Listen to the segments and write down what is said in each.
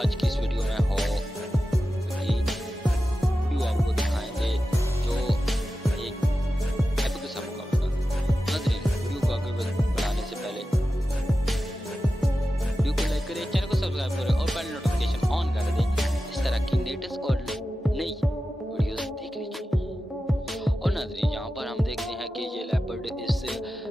आज की इस वीडियो में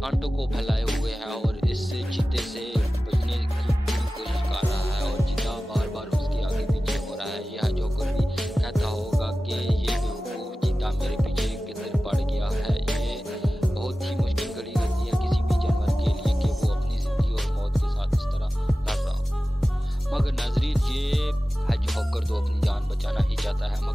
कांटों को फैलाए हुए है और इस चीते से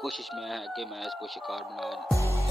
कोशिश में है कि मैं इसको शिकार बना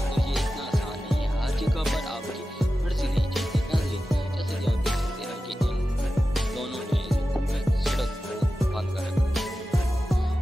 तो ये इतना आसान नहीं है। हर जगह पर आपकी मर्ज़ी नहीं चलती नहीं जैसे कि आप देख सकते हैं कि दोनों ने सड़क को बंद कर रखा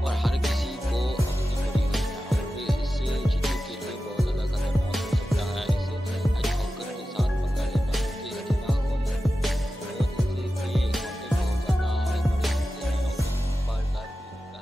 और हर किसी को अपनी बड़ी के लिए बहुत ज़्यादा खतरनाक हो सकता है। इसे अच्छा के साथ पंगा लेना इसके में बहुत ज़्यादा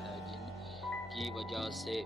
है, जिनकी वजह से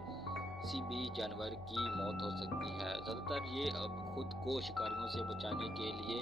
किसी भी जानवर की मौत हो सकती है। ज़्यादातर ये अब खुद को शिकारियों से बचाने के लिए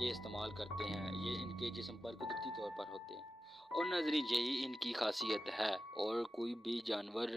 ये इस्तेमाल करते हैं। ये इनके जिसम पर कुदरती तौर पर होते हैं। और नजरी यही इनकी खासियत है। और कोई भी जानवर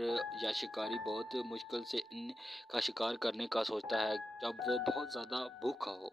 या शिकारी बहुत मुश्किल से इनका शिकार करने का सोचता है जब वो बहुत ज़्यादा भूखा हो।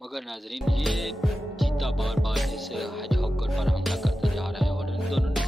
मगर नाजरीन, ये चीता बार बार इस हेजहॉकर पर हमला करता जा रहा है और इन दोनों ने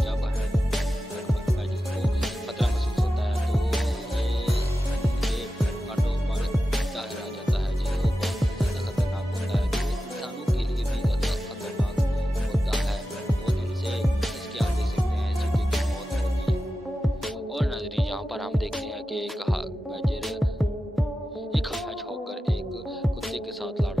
saatler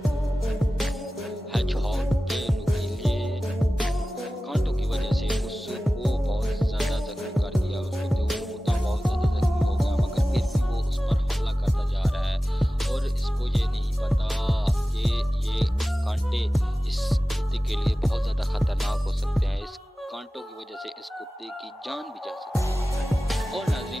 के लिए बहुत ज़्यादा खतरनाक हो सकते हैं। इस कांटों की वजह से इस कुत्ते की जान भी जा सकती है। और नाजरी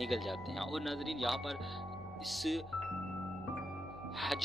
निकल जाते हैं। और नजरीन, यहाँ पर इस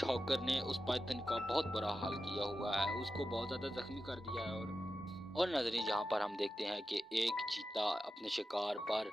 हॉकर ने उस पाइथन का बहुत बुरा हाल किया हुआ है। उसको बहुत ज़्यादा ज़ख्मी कर दिया है और और नाजरीन, यहाँ पर हम देखते हैं कि एक चीता अपने शिकार पर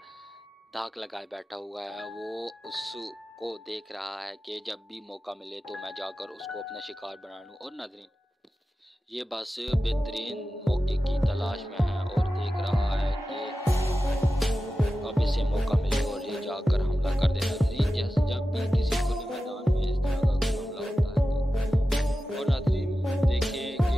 धाक लगाए बैठा हुआ है। वो उसको देख रहा है कि जब भी मौका मिले तो मैं जाकर उसको अपना शिकार बना लूँ। और नाजरीन, ये बस बेहतरीन मौके की तलाश में है और देख रहा है कि अब इसे मौका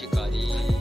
確かに。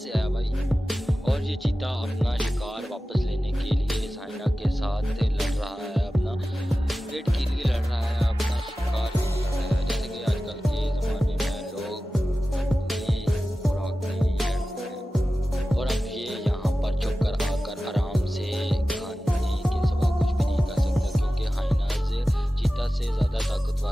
से आया भाई। और ये चीता अपना शिकार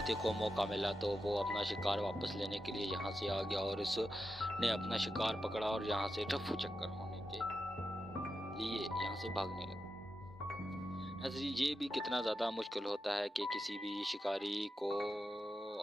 चीते को मौका मिला तो वो अपना शिकार वापस लेने के लिए यहाँ से आ गया और इसने अपना शिकार पकड़ा और यहाँ से रफू चक्कर होने के लिए यहाँ से भागने लगा। नजरीन, ये भी कितना ज़्यादा मुश्किल होता है कि किसी भी शिकारी को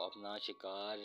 अपना शिकार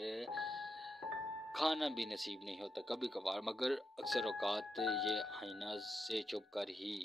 खाना भी नसीब नहीं होता कभी कभार मगर अक्सर अवकात ये हाइना से चुप कर ही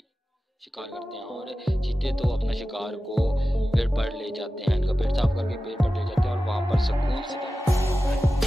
शिकार करते हैं और चीते तो अपना शिकार को पेड़ पर ले जाते हैं इनका पेड़ साफ़ करके पेड़ पर ले जाते हैं और वहाँ पर सुकून से